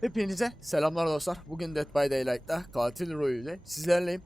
Hepinize selamlar dostlar. Bugün Dead by Daylight'ta katil rolü ile sizlerleyim.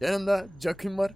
Yanımda Jack'im var.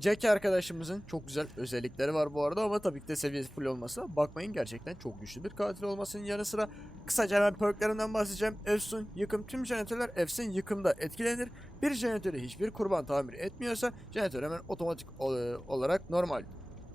Jack arkadaşımızın çok güzel özellikleri var bu arada ama tabii ki de seviyesi full olmasına bakmayın. Gerçekten çok güçlü bir katil olmasının yanı sıra kısaca hemen perklerinden bahsedeceğim. Efsun, yıkım tüm jeneratörler Efsun yıkımda etkilenir. Bir jeneratörü hiçbir kurban tamir etmiyorsa jeneratör hemen otomatik ol- olarak normal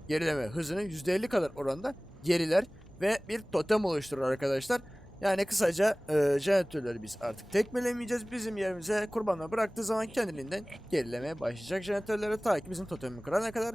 gerileme hızını %50 kadar oranda geriler ve bir totem oluşturur arkadaşlar. Yani kısaca e, jeneratörleri biz artık tekmelemeyeceğiz. Bizim yerimize kurbanla bıraktığı zaman kendiliğinden gerilemeye başlayacak jeneratörleri ta ki bizim totemi kırana kadar.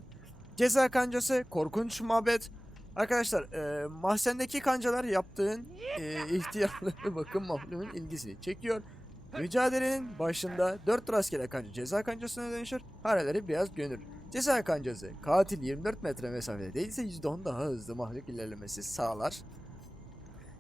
Ceza kancası, korkunç mabet. Arkadaşlar e, mahzendeki kancalar yaptığın e, ihtiyarlı bakım mahlumun ilgisini çekiyor. Mücadelenin başında 4 rastgele kanca ceza kancasına dönüşür. Haneleri biraz gönül. Ceza kancası katil 24 metre mesafede değilse %10 daha hızlı mahluk ilerlemesi sağlar.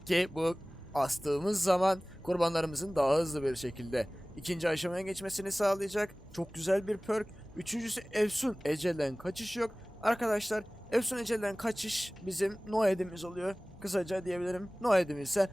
Ki bu astığımız zaman kurbanlarımızın daha hızlı bir şekilde ikinci aşamaya geçmesini sağlayacak. Çok güzel bir perk. Üçüncüsü Efsun Ecel'den kaçış yok. Arkadaşlar Efsun Ecel'den kaçış bizim Noed'imiz oluyor. Kısaca diyebilirim. Noed'imiz ise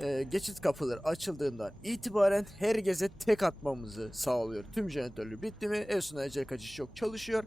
e, geçit kapıları açıldığından itibaren herkese tek atmamızı sağlıyor. Tüm jeneratörlü bitti mi Efsun Ecel kaçış yok çalışıyor.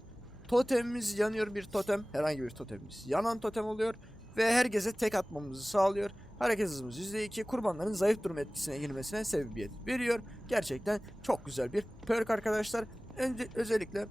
Totemimiz yanıyor bir totem. Herhangi bir totemimiz yanan totem oluyor. Ve herkese tek atmamızı sağlıyor. Hareket hızımız %2 kurbanların zayıf durum etkisine girmesine sebebiyet veriyor. Gerçekten çok güzel bir perk arkadaşlar. Önce, özellikle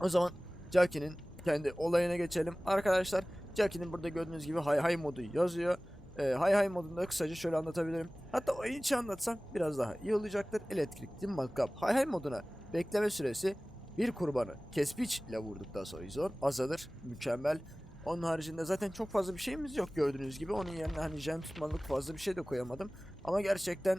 o zaman Jackie'nin kendi olayına geçelim. Arkadaşlar Jackie'nin burada gördüğünüz gibi hay hay modu yazıyor. Ee, hay hay modunda kısaca şöyle anlatabilirim. Hatta o içi anlatsam biraz daha iyi olacaktır. Elektrikli matkap. Hay hay moduna bekleme süresi bir kurbanı kespiç ile vurduktan sonra 110 azalır. Mükemmel. Onun haricinde zaten çok fazla bir şeyimiz yok gördüğünüz gibi. Onun yerine hani jen tutmalık fazla bir şey de koyamadım. Ama gerçekten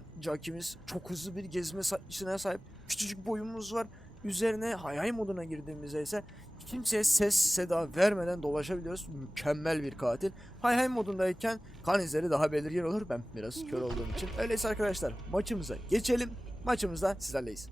Jackie'miz çok hızlı bir gezme işine sahip. Küçücük boyumuz var. Üzerine hayay moduna girdiğimizde ise kimseye ses seda vermeden dolaşabiliyoruz. Mükemmel bir katil. Hay hay modundayken kan izleri daha belirgin olur. Ben biraz kör olduğum için. Öyleyse arkadaşlar maçımıza geçelim. Maçımızda sizlerleyiz.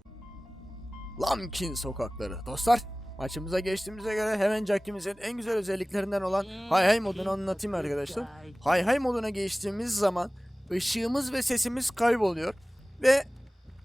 Lamkin sokakları. Dostlar maçımıza geçtiğimize göre hemen Jackie'mizin en güzel özelliklerinden olan hay hay modunu anlatayım arkadaşlar. Hay hay moduna geçtiğimiz zaman ışığımız ve sesimiz kayboluyor ve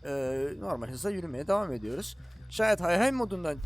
e, normal hızla yürümeye devam ediyoruz. Şayet hay hay modundan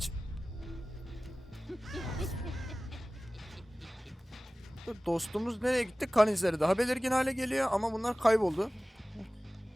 Dostumuz nereye gitti? Kan izleri daha belirgin hale geliyor ama bunlar kayboldu.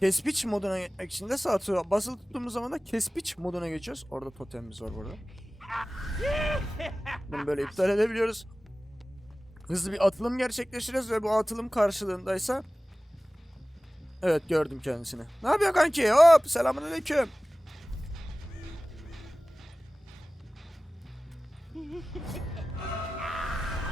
Kespiç moduna geçmek için de sağ basılı tuttuğumuz zaman da kespiç moduna geçiyoruz. Orada totemimiz var burada. Bunu böyle iptal edebiliyoruz. Hızlı bir atılım gerçekleştiriyoruz ve bu atılım karşılığındaysa Evet gördüm kendisini. Ne yapıyor kanki? Hop selamünaleyküm.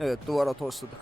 Evet duvara tosladık.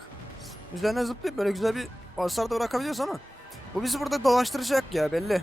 Üzerine zıplayıp böyle güzel bir hasar da bırakabiliyoruz ama bu bizi burada dolaştıracak ya belli.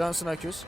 Şansına küs.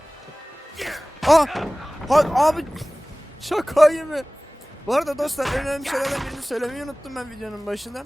Ah! Ha, abi şakayı mı? Bu arada dostlar önemli şeylerden birini söylemeyi unuttum ben videonun başında.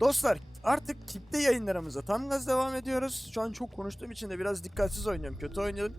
Dostlar artık kitle yayınlarımıza tam gaz devam ediyoruz. Şu an çok konuştuğum için de biraz dikkatsiz oynuyorum. Kötü oynuyorum.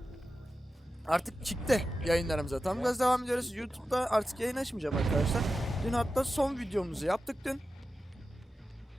Artık kitle yayınlarımıza tam gaz devam ediyoruz. YouTube'da artık yayın açmayacağım arkadaşlar. Dün hatta son videomuzu yaptık dün.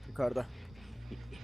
Yukarıda.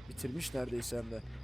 Bitirmiş neredeyse hem de.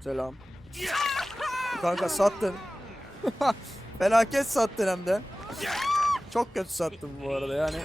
Selam. Kanka sattın. Felaket sattın hem de. Çok kötü sattım bu arada yani.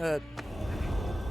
Evet.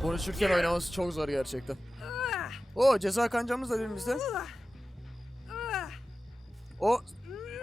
Konuşurken oynaması çok zor gerçekten. O ceza kancamız da elimizde. O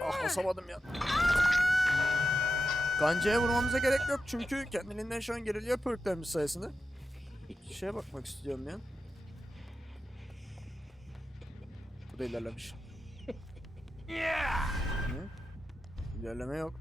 ah basamadım ya. Kancaya vurmamıza gerek yok çünkü kendiliğinden şu an geriliyor perklerimiz sayesinde. Şeye bakmak istiyorum ya. Bu da ilerlemiş. Ne? İlerleme yok.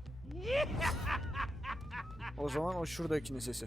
O zaman o şuradakinin sesi.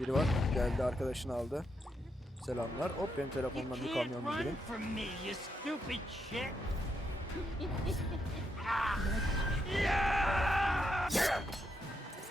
Biri var. Geldi arkadaşını aldı. Selamlar. Hop benim telefonumdan bir kamyon bildirim.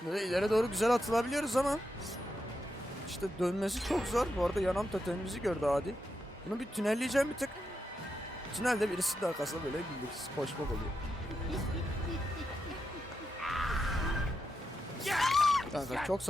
Böyle ileri doğru güzel atılabiliyoruz ama işte dönmesi çok zor. Bu arada yanan totemimizi gördü Adi. Bunu bir tünelleyeceğim bir tık. tünelde birisi de arkasında böyle bildiksiz koşmak oluyor. Kanka çok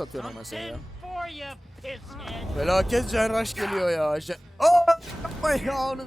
you, pisshead. Felaket Jenraş geliyor ya. Je Aa! Ya onu.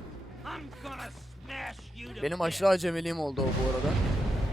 Benim aşırı acemiliğim oldu o bu arada.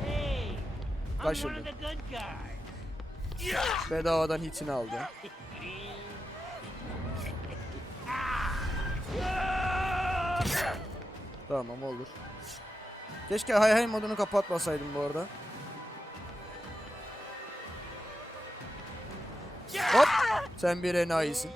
Hey, I'm Kaç one of yıldır? the good guys. Bedavadan hitini aldı. Tamam olur. Keşke hay hay modunu kapatmasaydım bu arada. Hop! Sen bir enayisin.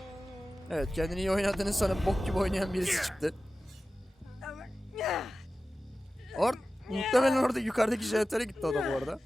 Evet kendini iyi oynadığını sanıp bok gibi oynayan birisi çıktı. Or muhtemelen orada yukarıdaki jeneratöre gitti o da bu arada.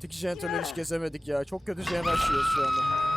Tiki jeneratörleri hiç kesemedik ya. Çok kötü jeneratör şu anda.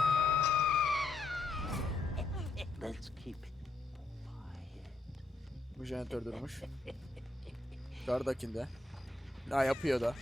Bu jeneratör durmuş. Yukarıdakinde. Ha yapıyor da.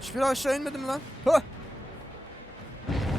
Hiçbiri aşağı inmedi mi lan? Hah!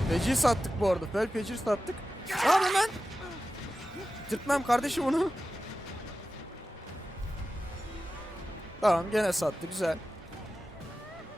Pecir sattık bu arada. Fel pecir sattık. Ne yapıyorsun lan? Bitirtmem kardeşim onu. Tamam gene sattı güzel.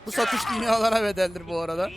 Bu satış dünyalara bedeldir bu arada.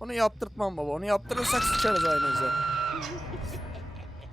Onu yaptırtmam baba. Onu yaptırırsak sıçarız aynımıza.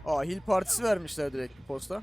Aa hil partisi vermişler direkt bir posta.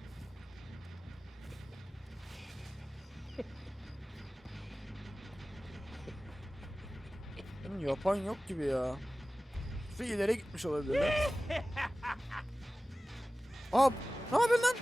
Bunu yapan yok gibi ya. Şu ileri gitmiş olabilirler. Aa ne yapıyorsun lan?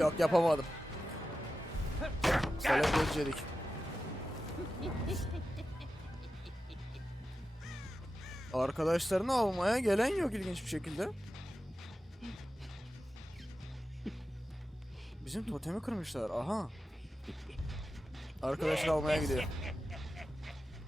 Yok yapamadım. Salak geçedik. Arkadaşlarını almaya gelen yok ilginç bir şekilde. Bizim totemi kırmışlar. Aha. Arkadaşını almaya gidiyor.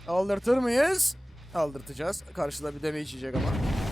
Aldırtır mıyız? Aldırtacağız. Karşıda bir deme içecek ama.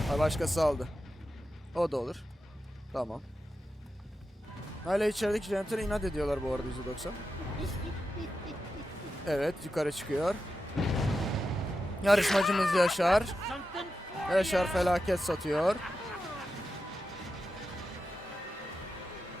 Ha başkası aldı. O da olur. Tamam. Hala içerideki jeneratöre inat ediyorlar bu arada %90. Evet yukarı çıkıyor. Yarışmacımız Yaşar. Yaşar felaket satıyor.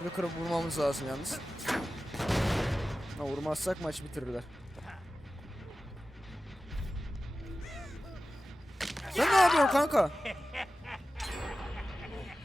Bunu kırıp vurmamız lazım yalnız. Ha, vurmazsak maç bitirirler. Sen ne yapıyorsun kanka?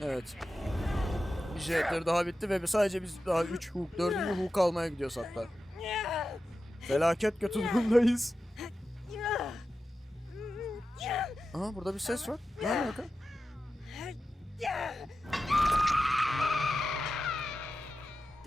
Evet. Bir jetler daha bitti ve sadece biz daha 3 hook, 4. hook almaya gidiyoruz hatta. Felaket kötü durumdayız. Aha burada bir ses var. Ne alaka?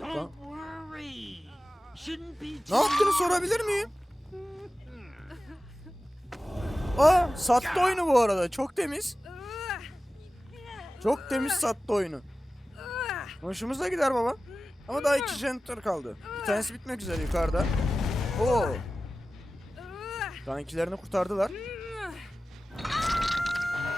Don't worry. Shouldn't be Ne yaptığını sorabilir miyim? Aa sattı oyunu bu arada. Çok temiz. Çok temiz sattı oyunu. Hoşumuza gider baba. Ama daha iki janitor kaldı. Bir tanesi bitmek üzere yukarıda. Oo. Kankilerini kurtardılar.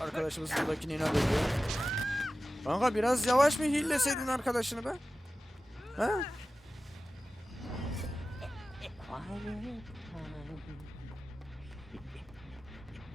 Arkadaşımız buradakini inat ediyor. Kanka biraz yavaş mı hilleseydin arkadaşını be? Ha?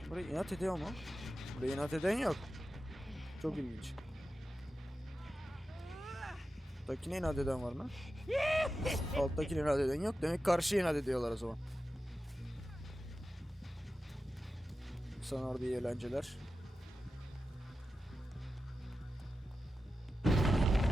Buraya inat ediyor mu? Buraya inat eden yok. Çok ilginç. Alttaki inat eden var mı? Alttaki inat eden yok. Demek karşı inat ediyorlar o zaman. Sana orada iyi eğlenceler.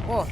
Oh.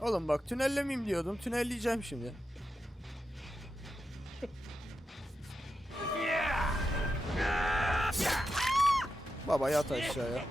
Oğlum bak tünellemeyeyim diyordum. Tünelleyeceğim şimdi. Baba yat aşağıya.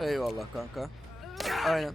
Eyvallah kanka. Aynen.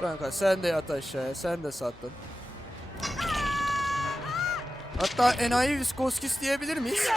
Kanka sen de yat aşağıya. Sen de sattın. Hatta enayi Viskoskis diyebilir miyiz?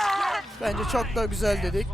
Bence çok da güzel dedik.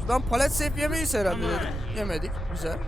Şuradan palet sep yemeyiz herhalde dedik. Yemedik. Güzel.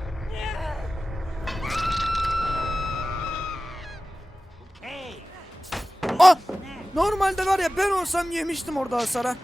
Normalde var ya ben olsam yemiştim orada hasara.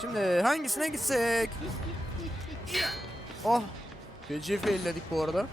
Şimdi hangisine gitsek? Oh. Feci failledik bu arada.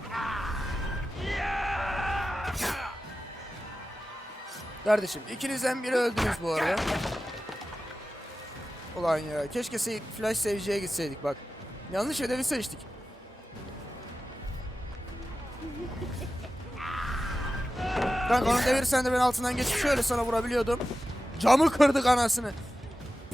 Kardeşim ikinizden biri öldünüz bu arada. Ulan ya keşke se- flash seviciye gitseydik bak. Yanlış hedefi seçtik. Kanka onu devirsen de ben altından geçip şöyle sana vurabiliyordum. Camı kırdık anasını.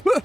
Püh!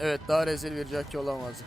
evet daha rezil bir jockey olamazdık.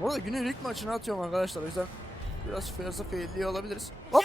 Bu arada günün ilk maçını atıyorum arkadaşlar o yüzden biraz fazla failliyor olabiliriz. Hop!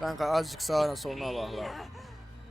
Kanka azıcık sağına soluna bak lan.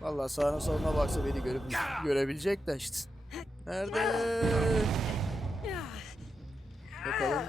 Vallahi sağına soluna baksa beni görüp görebilecek de işte. Nerede? Bakalım.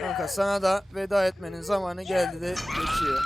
Kanka sana da veda etmenin zamanı geldi de geçiyor.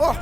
Oh!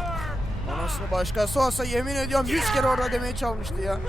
Anasını başkası olsa yemin ediyorum 100 kere orada demeye çalmıştı ya.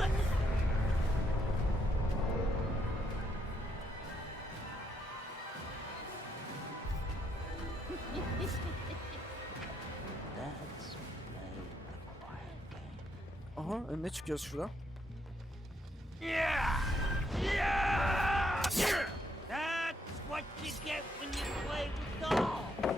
With dolls.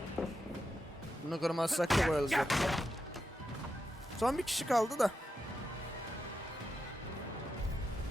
Bunu kırmazsak da bayılacak. Son bir kişi kaldı da.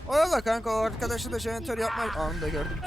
Oyala kanka o arkadaşı da jeneratör yapma. Anı da gördüm.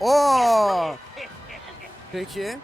Oo! Peki.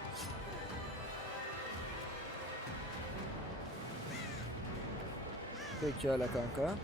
Peki hala kanka.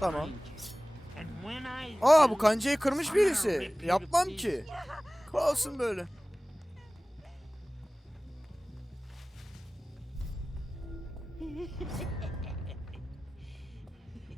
Tamam. Aa bu kancayı kırmış birisi. Yapmam ki. Kalsın böyle.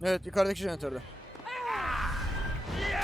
Evet yukarıdaki jeneratörde.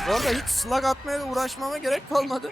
Bu arada hiç slug atmaya uğraşmama gerek kalmadı.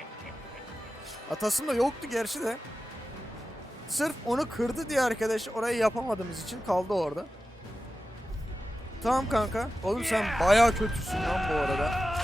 Atasım da yoktu gerçi de. Sırf onu kırdı diye arkadaş orayı yapamadığımız için kaldı orada. Tamam kanka. Oğlum sen bayağı kötüsün lan bu arada.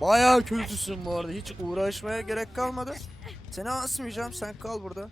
Bayağı kötüsün bu arada. Hiç uğraşmaya gerek kalmadı. Seni asmayacağım. Sen kal burada.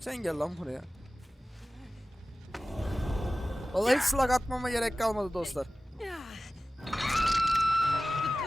Sen gel lan buraya. Vallahi hiç slug atmama gerek kalmadı dostlar.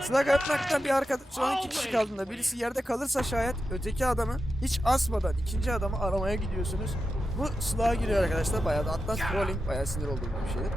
Slug atmaktan bir arkadaş son iki kişi kaldığında birisi yerde kalırsa şayet öteki adamı hiç asmadan ikinci adamı aramaya gidiyorsunuz. Bu slug'a giriyor arkadaşlar. Bayağı da hatta trolling bayağı sinir olduğum bir şeydir.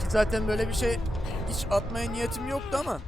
Ki zaten böyle bir şey hiç atmaya niyetim yoktu ama.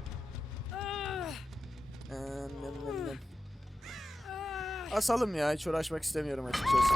Asalım ya hiç uğraşmak istemiyorum açıkçası.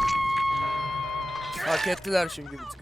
Hak ettiler çünkü bir tık.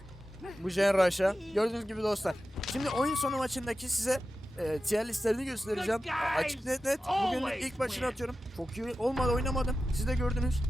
Bu Jen Rush'a. Gördüğünüz gibi dostlar. Şimdi oyun sonu maçındaki size e, tier listelerini göstereceğim. Açık net net. Bugün ilk maçını atıyorum. Çok iyi olmadı oynamadım. Siz de gördünüz.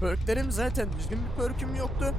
Perklerim zaten düzgün bir perküm yoktu.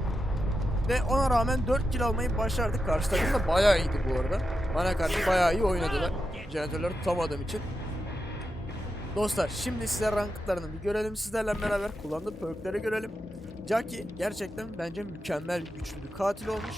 Ve ona rağmen 4 kill almayı başardık. Karşı takım da bayağı iyiydi bu arada. Bana karşı bayağı iyi oynadılar. Jeneratörleri tutamadığım için. Dostlar şimdi size ranklarını bir görelim sizlerle beraber. Kullandığı perkleri görelim. Jackie gerçekten bence mükemmel güçlü bir katil olmuş.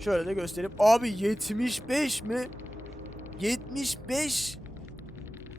Şöyle de göstereyim. Abi 75 mi? 75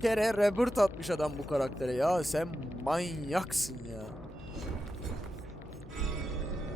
kere rebirth atmış adam bu karaktere ya. Sen manyaksın ya.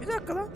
Bir dakika lan.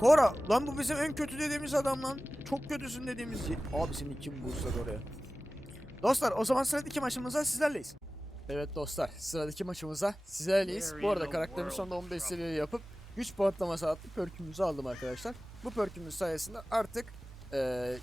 Kora lan bu bizim en kötü dediğimiz adam lan. Çok kötüsün dediğimiz. Abi seni kim bulsa oraya. Dostlar o zaman sıradaki maçımıza sizlerleyiz. Evet dostlar sıradaki maçımıza sizlerleyiz. Bu arada karakterimin sonunda 15 seviye yapıp güç patlaması adlı perkümüzü aldım arkadaşlar. Bu perkümüz sayesinde artık eee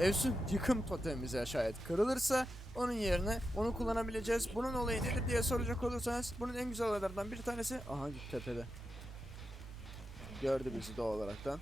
Evsun yıkım totemimize şayet kırılırsa onun yerine onu kullanabileceğiz. Bunun olayı nedir diye soracak olursanız bunun en güzel olaylardan bir tanesi aha tepede. Gördü bizi doğal olaraktan.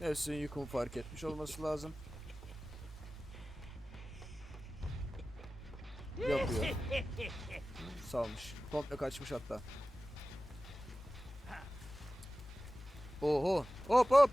Evsun yıkım fark etmiş olması lazım. Yapıyor. Salmış. Komple kaçmış hatta. Oho. Hop hop.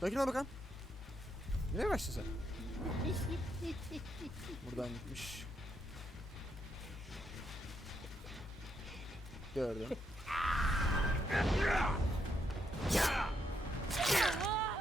Sakin ol bakalım. Nereye kaçtın? Buradan gitmiş. Gördüm.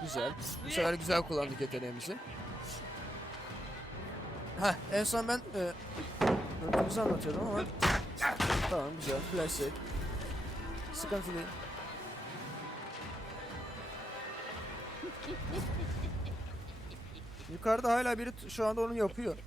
Güzel. Bu sefer güzel kullandık yeteneğimizi. Ha, en son ben e, örtümüzü anlatıyordum ama tamam güzel. Flash save. Sıkıntı değil. Yukarıda hala biri şu anda onu yapıyor.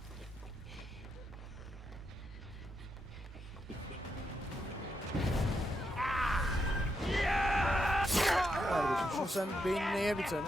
Kardeşim şunu sen beynine bir tane.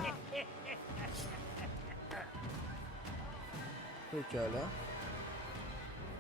Pekala.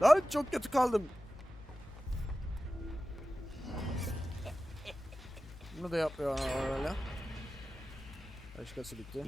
Lan çok kötü kaldım. Bunu da yapmıyor hala. Başkası bitti.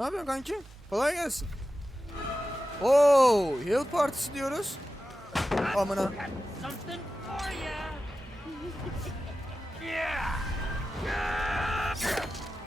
Ne yapıyorsun kanki? Kolay gelsin. Oo, Hill Partisi diyoruz. Amına.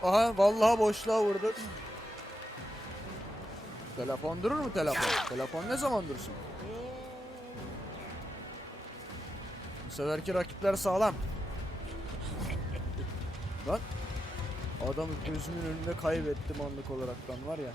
Aha vallahi boşluğa vurdu. Telefon durur mu telefon? Telefon ne zaman dursun? Bu seferki rakipler sağlam. Lan. Adamı gözümün önünde kaybettim anlık olaraktan var ya.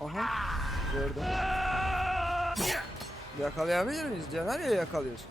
Aha. Gördüm. Yakalayabilir miyiz? Caner ya yakalıyorsun.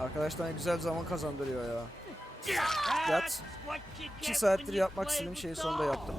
Arkadaşlar güzel zaman kazandırıyor ya. Yat. 2 saattir yapmak istediğim şeyi sonunda yaptım.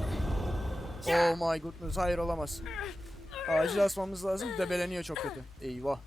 Oh my goodness hayır olamaz. Acil asmamız lazım debeleniyor çok kötü. Eyvah.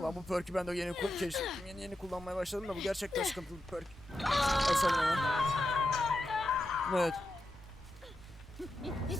Ulan bu perk'ü ben de yeni. Yeni yeni kullanmaya başladım da bu gerçekten sıkıntılı bir perk. Asalım hemen. Evet.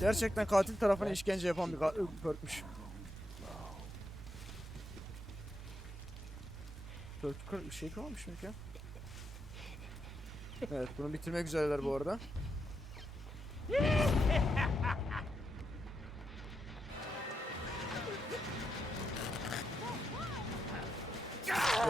Gerçekten katil tarafına işkence yapan bir perk'müş. Perk kır- şey kalmış mı ki? Evet bunu bitirmek üzereler bu arada.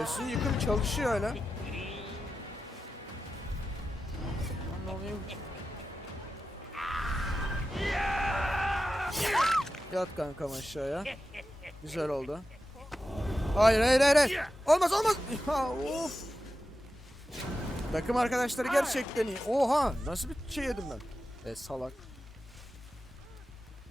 Resul yıkım çalışıyor hala. Lan Yat kankam aşağıya. Güzel oldu. Hayır hayır hayır. hayır. Olmaz olmaz. Ya, of. Takım arkadaşları gerçekten iyi. Oha nasıl bir şey yedim ben. E salak.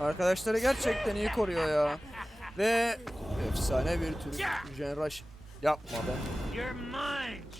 Arkadaşları gerçekten iyi koruyor ya. Ve efsane bir tür Rush. Yapma be.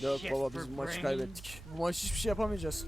Yok baba biz bu maçı kaybettik. Bu maç hiçbir şey yapamayacağız.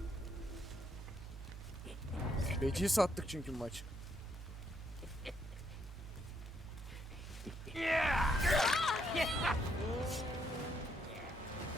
Feci sattık çünkü bu maçı.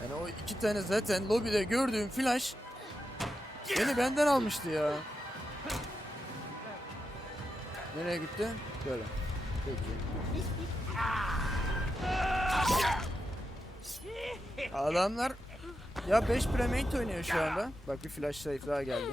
Yani o iki tane zaten lobide gördüğüm flash beni benden almıştı ya. Nereye gitti? Böyle. Peki. Adamlar ya 5 premate oynuyor şu anda. Bak bir flash save daha geldi.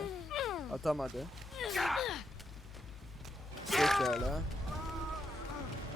Atamadı. Pekala.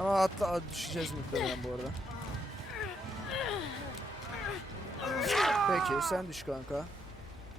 Ama atla at- düşeceğiz muhtemelen bu arada. Peki sen düş kanka.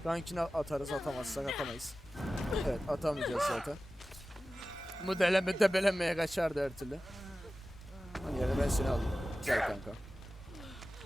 Rankini atarız atamazsak atamayız. Evet atamayacağız zaten. Bu deleme debelenmeye kaçardı her türlü. Yerine ben seni alayım. Gel kanka.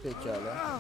Pekala.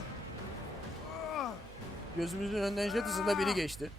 Gözümüzün önünden jet hızında biri geçti.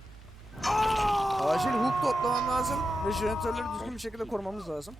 Acil hook toplamam lazım ve jeneratörleri düzgün bir şekilde korumamız lazım.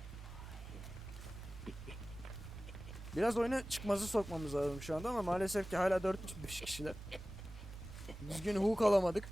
Biraz oyuna çıkmazı sokmamız lazım şu anda ama maalesef ki hala 4-5 kişiler. Düzgün hook alamadık.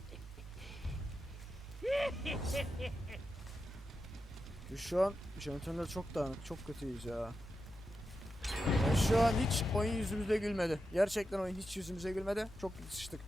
Şu an jeneratörler çok dağınık, çok kötüyüz ya. Yani şu an hiç oyun yüzümüze gülmedi. Gerçekten oyun hiç yüzümüze gülmedi. Çok sıçtık.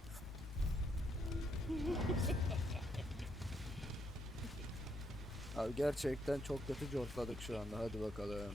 Abi gerçekten çok kötü cortladık şu anda. Hadi bakalım.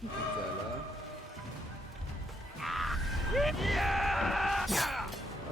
Pekala.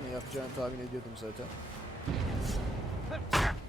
Onu yapacağını tahmin ediyordum zaten.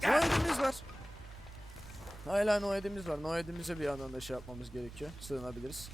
Noedimiz var. Hala Noedimiz var. Noedimize bir yandan da şey yapmamız gerekiyor. Sığınabiliriz.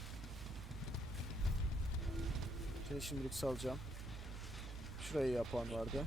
Şey şimdilik salacağım. Şurayı yapan vardı.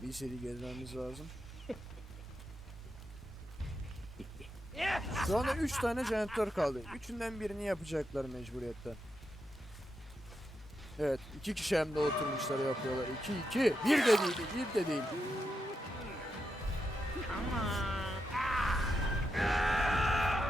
Seri seri gezmemiz lazım. Şu anda 3 tane jeneratör kaldı. Üçünden birini yapacaklar mecburiyetten. Evet, iki kişi hem de oturmuşlar yapıyorlar. 2 2 bir de değil, bir de değil.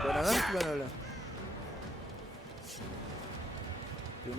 Denemem ki ben öyle.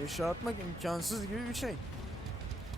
Işığa atmak imkansız gibi bir şey.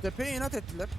Tepeye inat ettiler.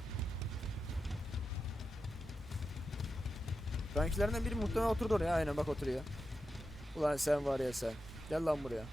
Rankilerinden biri muhtemelen oturdu oraya. Aynen bak oturuyor. Ulan sen var ya sen. Gel lan buraya.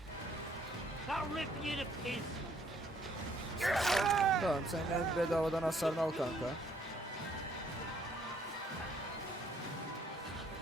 Tamam sen gel bedavadan hasarını al kanka.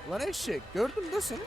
Ulan eşek gördüm de seni.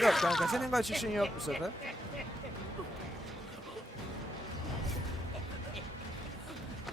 Yok kanka senin kaçışın yok bu sefer.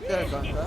Gel kanka.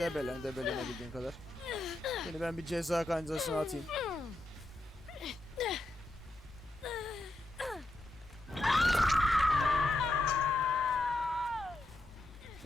Debelen debelenebildiğin kadar. Şimdi ben bir ceza kancasına atayım.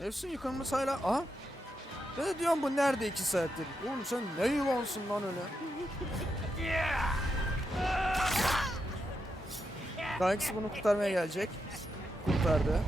Efsun yıkanması hala... Aha! De diyorum bu nerede iki saattir? Oğlum sen ne yılansın lan öyle? Kankisi bunu kurtarmaya gelecek. Kurtardı.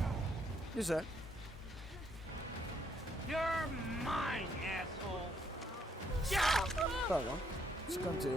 Güzel. Tamam. Sıkıntı.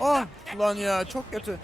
Ah! Ulan ya çok kötü.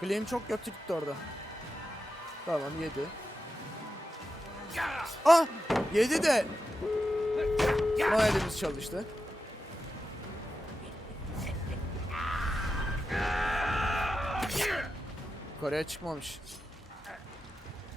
Claim çok kötü gitti orada. Tamam yedi. Ah! Yedi de. Noel'imiz çalıştı. Kore'ye çıkmamış.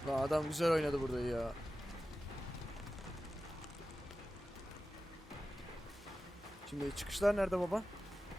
Lan adam güzel oynadı burada ya. Şimdi çıkışlar nerede baba?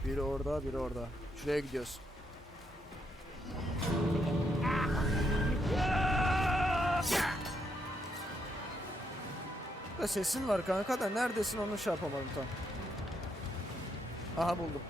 Biri orada, biri orada. Şuraya gidiyoruz. Da sesin var kanka da neredesin onu şey yapamadım tam. Aha buldum.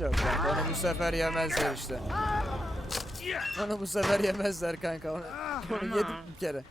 Yok kanka onu bu sefer yemezler işte. Onu bu sefer yemezler kanka onu, onu yedik bir kere.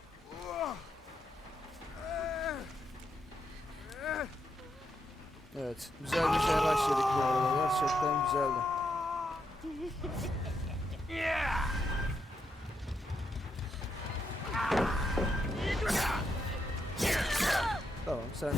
Evet güzel bir şey başladık bu arada gerçekten güzeldi. Tamam sen de.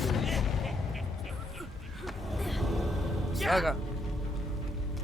Aga.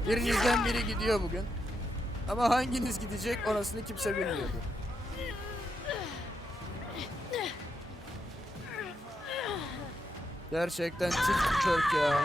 Birinizden biri gidiyor bugün. Ama hanginiz gidecek orasını kimse bilmiyordu. Gerçekten tik çok ya.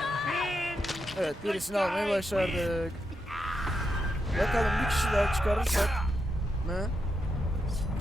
Evet birisini almayı başardık. Bakalım bir kişi daha çıkarırsak mı?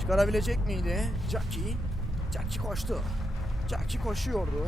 Çıkarabilecek miydi? Jackie. Jackie koştu. Jackie koşuyordu.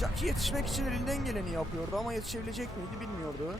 Jackie yetişmek için elinden geleni yapıyordu ama yetişebilecek miydi bilmiyordu.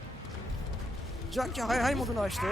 Jackie hay hay modunu açtı.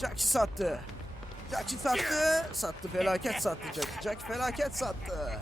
Jackie sattı. Jackie sattı. Sattı felaket sattı Jackie. Jackie felaket sattı.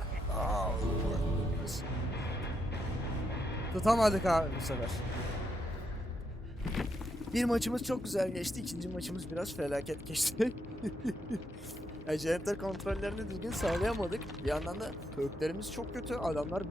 Tutamadık abi bu sefer. Bir maçımız çok güzel geçti. ikinci maçımız biraz felaket geçti. yani kontrollerini düzgün sağlayamadık. Bir yandan da perklerimiz çok kötü. Adamlar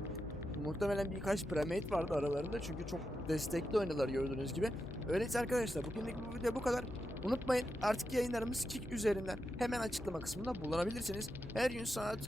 muhtemelen birkaç premate vardı aralarında. Çünkü çok destekli oynadılar gördüğünüz gibi. Öyleyse arkadaşlar bugünlük bu video bu kadar. Unutmayın artık yayınlarımız Kick üzerinden hemen açıklama kısmında bulunabilirsiniz. Her gün saat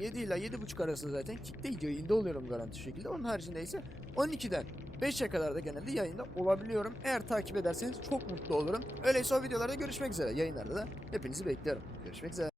e, 7 ile 7.30 arasında zaten Kick'te yayında oluyorum garanti şekilde. Onun haricinde ise 12'den 5'e kadar da genelde yayında olabiliyorum. Eğer takip ederseniz çok mutlu olurum. Öyleyse o videolarda görüşmek üzere. Yayınlarda da hepinizi bekliyorum. Görüşmek üzere.